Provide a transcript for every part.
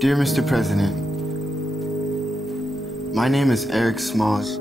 Dear Mr. President, my name is Eric Smalls.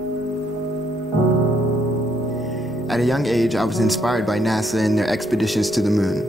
At a young age, I was inspired by NASA and their expeditions to the moon.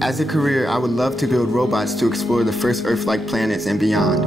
As a career, I would love to build robots to explore the first Earth-like planets and beyond.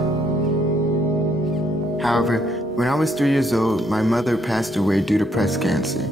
However, when I was three years old, my mother passed away due to breast cancer.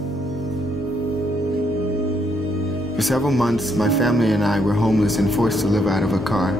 For several months, my family and I were homeless and forced to live out of a car.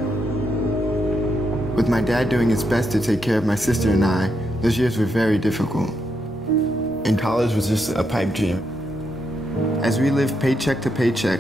With my dad doing his best to take care of my sister and I, those years were very difficult. And college was just a pipe dream. As we lived paycheck to paycheck,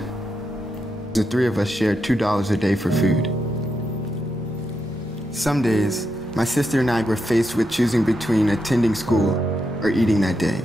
the three of us shared $2 a day for food. Some days, my sister and I were faced with choosing between attending school or eating that day.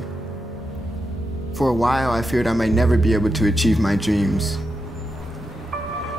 For a while, I feared I might never be able to achieve my dreams.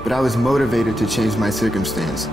But I was motivated to change my circumstance.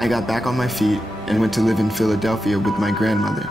I got back on my feet and went to live in Philadelphia with my grandmother.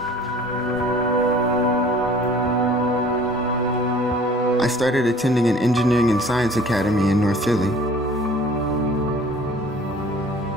I started attending an engineering and science academy in North Philly.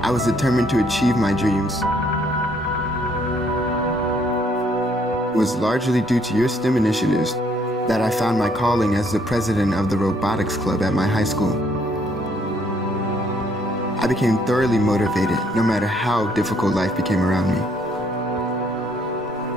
I was determined to achieve my dreams. It was largely due to your STEM initiatives that I found my calling as the president of the robotics club at my high school. I became thoroughly motivated no matter how difficult life became around me.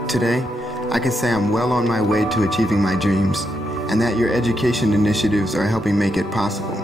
Today, I can say I'm well on my way to achieving my dreams and that your education initiatives are helping make it possible.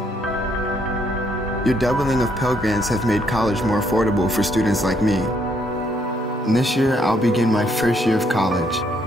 Your doubling of Pell Grants have made college more affordable for students like me. And this year, I'll begin my first year of college.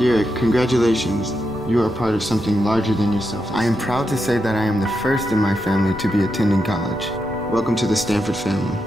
Dear, congratulations. You are part of something larger than yourself. I am proud to say that I am the first in my family to be attending college. Welcome to the Stanford family.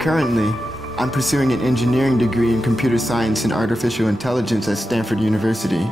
Currently, I'm pursuing an engineering degree in computer science and artificial intelligence at Stanford University.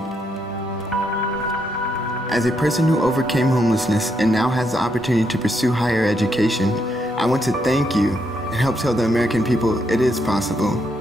As a person who overcame homelessness and now has the opportunity to pursue higher education, I want to thank you and help tell the American people it is possible.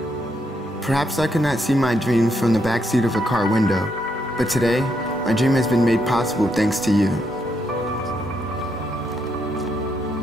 Perhaps I could not see my dreams from the backseat of a car window, but today, my dream has been made possible thanks to you.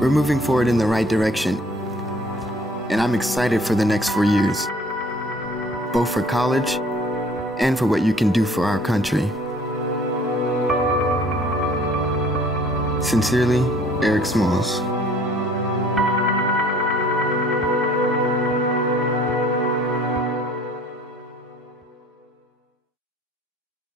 We're moving forward in the right direction, and I'm excited for the next four years, both for college and for what you can do for our country. Sincerely, Eric Smalls.